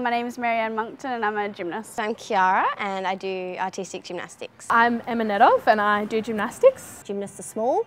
My name is Mary-Anne Monckton and I'm a gymnast. I'm Kiara and I do artistic gymnastics. I'm Emma Nedov and I do gymnastics. Gymnasts are small,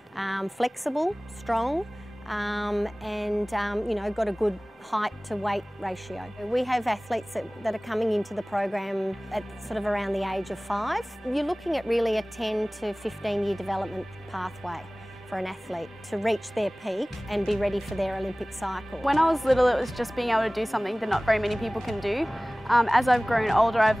um, flexible, strong um, and um, you know got a good height to weight ratio. We have athletes that, that, are coming into the program at sort of around the age of five. You're looking at really a 10 to 15 year development pathway for an athlete to reach their peak and be ready for their Olympic cycle. When I was little it was just being able to do something that not very many people can do. Um, as I've grown older I've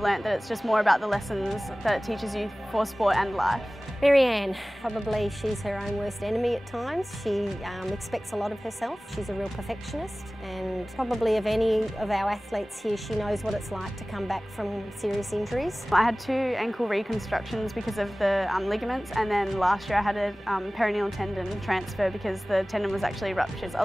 learnt that it's just more about the lessons that it teaches you for sport and life. Mary-Anne, probably she's her own worst enemy at times. She um, expects a lot of herself. She's a real perfectionist and probably of any of our athletes here, she knows what it's like to come back from serious injuries. I had two ankle reconstructions because of the um, ligaments and then last year I had a um, peroneal tendon transfer because the tendon was actually ruptured. A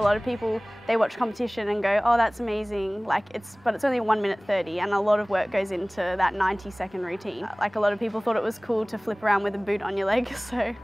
lot of people, they watch competition and go, oh that's amazing, like it's, but it's only 1 minute 30 and a lot of work goes into that 90 second routine. Like a lot of people thought it was cool to flip around with a boot on your leg, so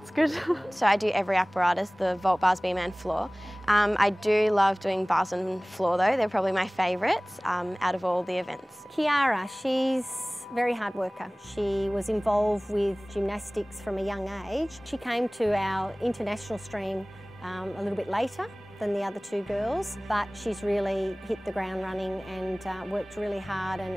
it's good. so I do every apparatus, the vault, bars, beam and floor. Um, I do love doing bars and floor though, they're probably my favourites um, out of all the events. Kiara, she's a very hard worker. She was involved with gymnastics from a young age. She came to our international stream um, a little bit later than the other two girls, but she's really hit the ground running and uh, worked really hard and,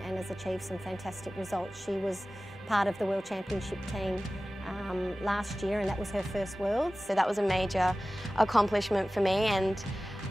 and, has achieved some fantastic results. She was part of the World Championship team um, last year and that was her first Worlds. So that was a major accomplishment for me and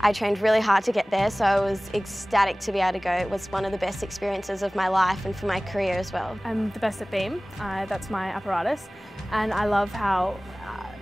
I trained really hard to get there so I was ecstatic to be able to go. It was one of the best experiences of my life and for my career as well. I'm the best at beam, uh, that's my apparatus and I love how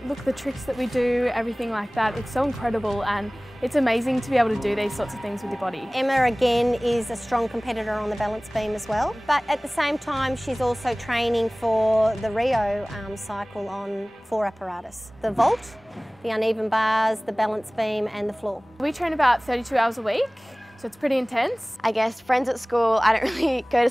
look the tricks that we do, everything like that. It's so incredible and it's amazing to be able to do these sorts of things with your body. Emma again is a strong competitor on the balance beam as well, but at the same time she's also training for the Rio um, cycle on four apparatus. The vault, the uneven bars, the balance beam and the floor. We train about 32 hours a week. So it's pretty intense. I guess friends at school, I don't really go to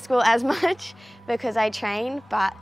school as much because I train, but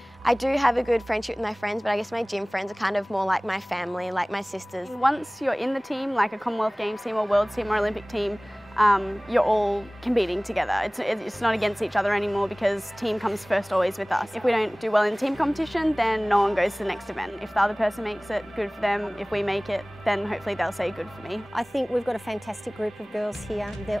I do have a good friendship with my friends, but I guess my gym friends are kind of more like my family, like my sisters. Once you're in the team, like a Commonwealth Games team or World team or Olympic team, um, you're all competing together. It's, it's not against each other anymore because team comes first always with us. If we don't do well in team competition, then no one goes to the next event. If the other person makes it, good for them. If we make it, then hopefully they'll say good for me. I think we've got a fantastic group of girls here. They're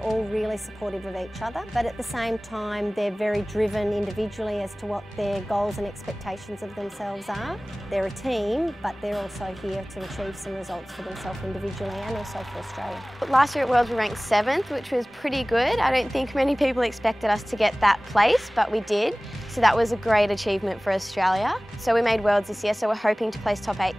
all really supportive of each other, but at the same time, they're very driven individually as to what their goals and expectations of themselves are. They're a team, but they're also here to achieve some results for themselves individually and also for Australia. Last year at Worlds we ranked seventh which was pretty good. I don't think many people expected us to get that place, but we did. So that was a great achievement for Australia. So we made Worlds this year, so we're hoping to place top eight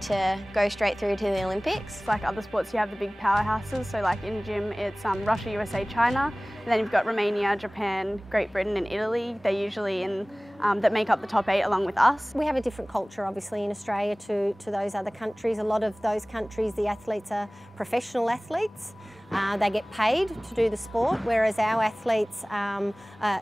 to go straight through to the Olympics. Like other sports, you have the big powerhouses. So like in gym, it's um, Russia, USA, China. And then you've got Romania, Japan, Great Britain and Italy. They're usually in um, that make up the top eight along with us. We have a different culture obviously in Australia to, to those other countries. A lot of those countries, the athletes are professional athletes. Uh, they get paid to do the sport, whereas our athletes um, are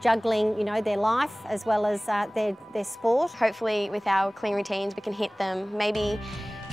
juggling, you know, their life as well as uh, their, their sport. Hopefully with our clean routines we can hit them, maybe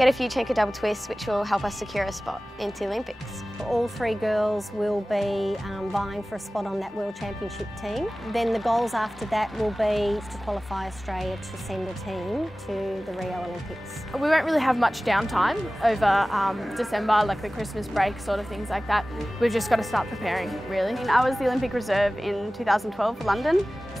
get a few Chenka double twists which will help us secure a spot into the Olympics. All three girls will be um, vying for a spot on that World Championship team. Then the goals after that will be to qualify Australia to send a team to the Rio Olympics. We won't really have much downtime over um, December, like the Christmas break sort of things like that. We've just got to start preparing, really. I was the Olympic reserve in 2012 for London, so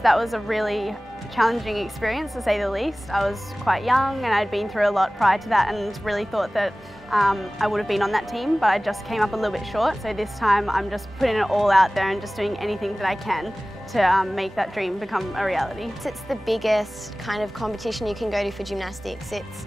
that was a really challenging experience to say the least. I was quite young and I'd been through a lot prior to that and really thought that um, I would have been on that team but I just came up a little bit short so this time I'm just putting it all out there and just doing anything that I can to um, make that dream become a reality. It's the biggest kind of competition you can go to for gymnastics. It's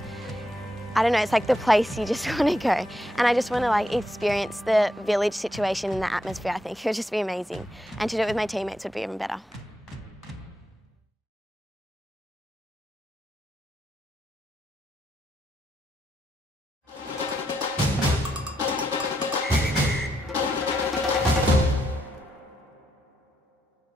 I don't know, it's like the place you just want to go. And I just want to like experience the village situation and the atmosphere, I think. It would just be amazing. And to do it with my teammates would be even better.